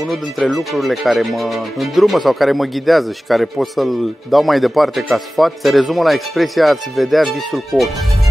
unul dintre lucrurile care mă îndrumă sau care mă ghidează și care pot să-l dau mai departe ca sfat, se rezumă la expresia ați vedea visul cu ochi.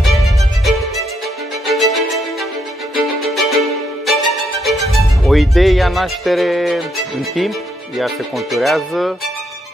O idee ia naștere în timp, ea se conturează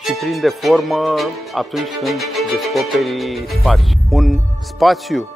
și prinde formă atunci când descoperi spațiu. Un spațiu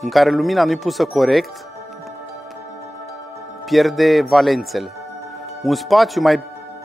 în care lumina nu-i pusă corect, pierde valențele. Un spațiu mai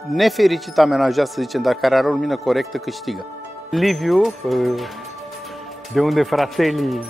nefericit amenajat, să zicem, dar care are o lumină corectă, câștigă. Liviu, uh, de unde fratele,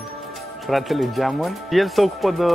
fratele Geamăn, el se ocupă de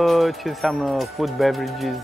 ce înseamnă food beverages,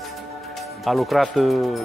a lucrat, uh,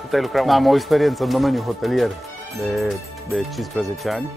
cât ai lucrat? Am o experiență în domeniul hotelier de, de 15 ani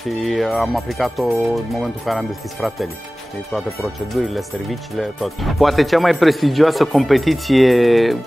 și am aplicat-o în momentul în care am deschis Fratelli știi, toate procedurile, serviciile, tot. Poate cea mai prestigioasă competiție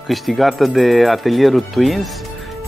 câștigată de atelierul Twins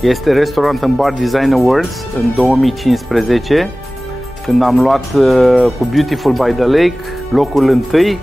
este Restaurant and Bar Design Awards în 2015, când am luat uh, cu Beautiful by the Lake locul întâi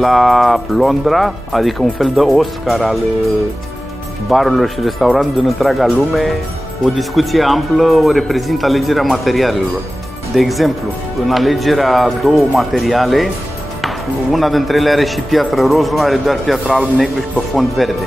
la Londra, adică un fel de Oscar al uh, barurilor și restaurant din întreaga lume. O discuție amplă o reprezintă alegerea materialelor. De exemplu, în alegerea două materiale, una dintre ele are și piatră roz, una are doar piatră alb-negru și pe fond verde.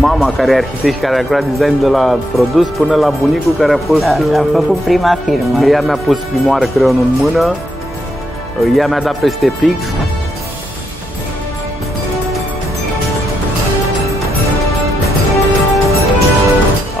Mama care e arhitect și care a lucrat design de la produs până la bunicul care a fost... Da, a uh, făcut prima firmă. Ea mi-a pus prima oară creionul în mână, ea mi-a dat peste pix.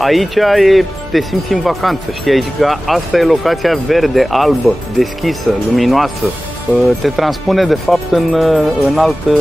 Aici e, te simți în vacanță, știi, aici că asta e locația verde, albă, deschisă, luminoasă, Uh, te transpune de fapt în, uh, în alt uh,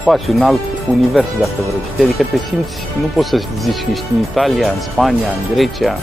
spațiu, în alt univers, dacă vreți. Știi? Adică te simți, nu poți să zici că ești în Italia, în Spania, în Grecia,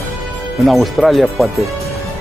în Australia poate,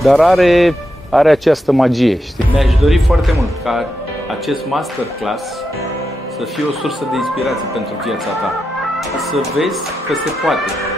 dar are, are această magie. Știi? Mi-aș dori foarte mult ca acest masterclass să fie o sursă de inspirație pentru viața ta. Să vezi că se poate.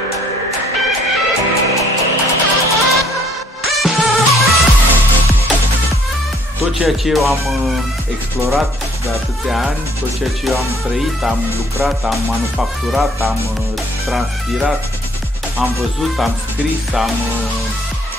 Tot ceea ce eu am uh, explorat de atâția ani, tot ceea ce eu am trăit, am lucrat, am manufacturat, am uh, transpirat, am văzut, am scris, am uh,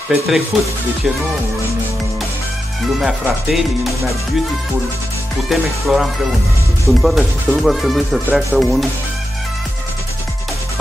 petrecut, de ce nu, în lumea fratelli, în lumea beautiful, putem explora împreună. În toate aceste lucruri ar trebui să treacă un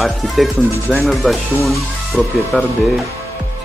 arhitect, un designer, dar și un proprietar de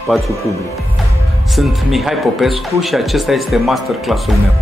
spațiu public. Sunt Mihai Popescu și acesta este masterclassul meu.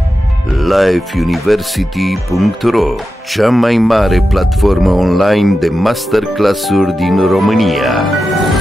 lifeuniversity.ro Cea mai mare platformă online de masterclassuri din România.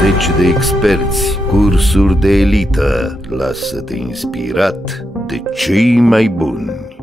Zeci de experți, cursuri de elită. Lasă-te inspirat de cei mai buni.